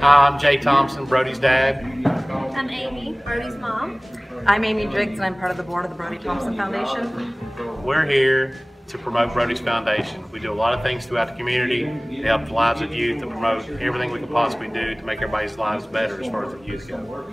Hi, I'm Jay Thompson, Brody's dad. I'm Amy, Brody's mom. I'm Amy Driggs and I'm part of the board of the Brody Thompson Foundation. We're here to promote Brody's Foundation. We do a lot of things throughout the community to help the lives of youth and promote everything we can possibly do to make everybody's lives better as far as the youth go.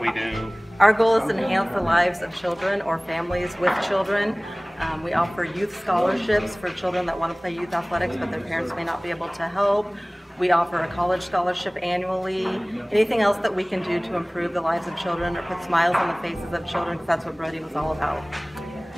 We do Our goal is to enhance the lives of children or families with children. Um, we offer youth scholarships for children that want to play youth athletics but their parents may not be able to help. We offer a college scholarship annually. Anything else that we can do to improve the lives of children or put smiles on the faces of children because that's what Brody was all about.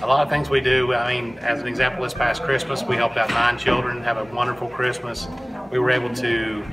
a lot of things we do. I mean, as an example, this past Christmas, we helped out nine children have a wonderful Christmas. We were able to,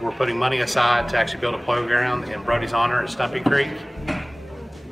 we're putting money aside to actually build a playground in Brody's honor at Stumpy Creek.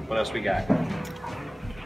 What else we got?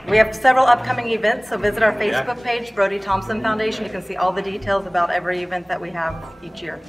We have several upcoming events, so visit our Yeah. Facebook page, Brody Thompson Foundation. You can see all the details about every event that we have each year.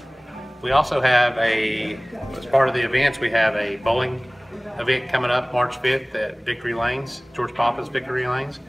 We also have a, as part of the events, we have a bowling event coming up March 5th at Victory Lanes, George Papa's Victory Lanes.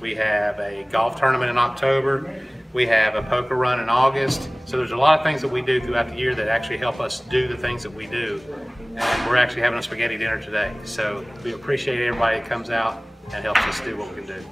We have a golf tournament in October. We have a poker run in August. So there's a lot of things that we do throughout the year that actually help us do the things that we do. And we're actually having a spaghetti dinner today. So we appreciate everybody that comes out and helps us do what we can do.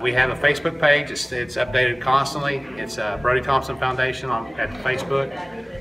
We have a Facebook page. It's, it's updated constantly. It's uh, Brody Thompson Foundation on, at Facebook.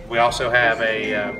We also have a uh,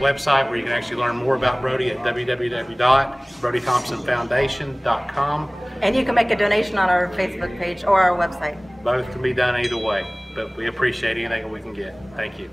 website where you can actually learn more about Brody at www.brodythompsonfoundation.com. And you can make a donation on our Facebook page or our website. Both can be done either way, but we appreciate anything we can get. Thank you.